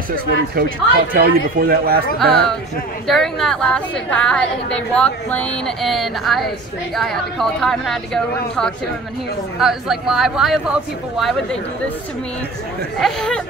process? What did coach tell you before that last at bat? Uh, during that last at bat, they walked lane, and I I had to call time, and I had to go and talk to him, and he was I was like, why why of all people, why would they do this to me?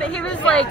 And he was like,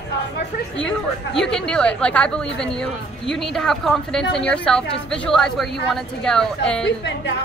you you can do it. Like I believe in you. You need to have confidence in yourself. Just visualize where you want it to go, and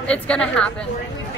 it's gonna happen.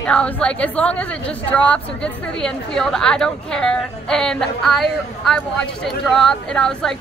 And I was like, as long as it just drops or gets through the infield, I don't care. And I I watched it drop, and I was like,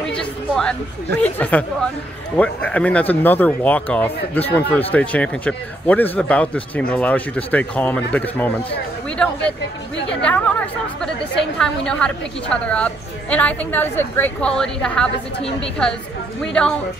we just won. We just won. What I mean, that's another walk off. This one for the state championship. What is it about this team that allows you to stay calm in the biggest moments? We don't get we get down on ourselves, but at the same time, we know how to pick each other up. And I think that is a great quality to have as a team because we don't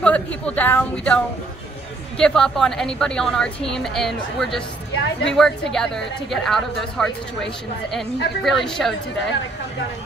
put people down. We don't give up on anybody on our team and we're just we work together to get out of those hard situations and it really showed today.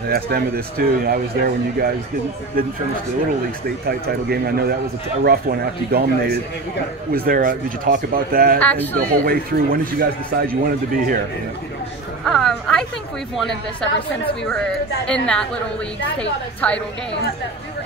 I asked Emma this too. You know, I was there when you guys didn't didn't finish the Little League state title game. I know that was a, rough one after you dominated. Was there? A, did you talk about that Actually, the whole way through? When did you guys decide you wanted to be here? Um, I think we've wanted this ever since we were in that Little League state title game.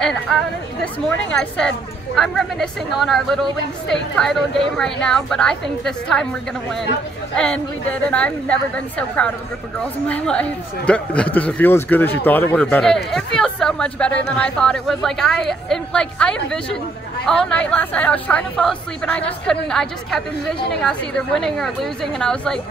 And uh, this morning I said, I'm reminiscing on our Little League state title game right now, but I think this time we're going to win. And we did, and I've never been so proud of a group of girls in my life. Does it feel as good as you thought it would or better? It, it feels so much better than I thought it would. Like I, like I envisioned all night last night, I was trying to fall asleep and I just couldn't, I just kept envisioning us either winning or losing and I was like,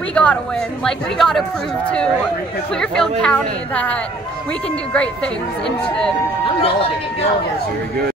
we gotta win. Like we gotta prove to Clearfield County that we can do great things and we did. Very good.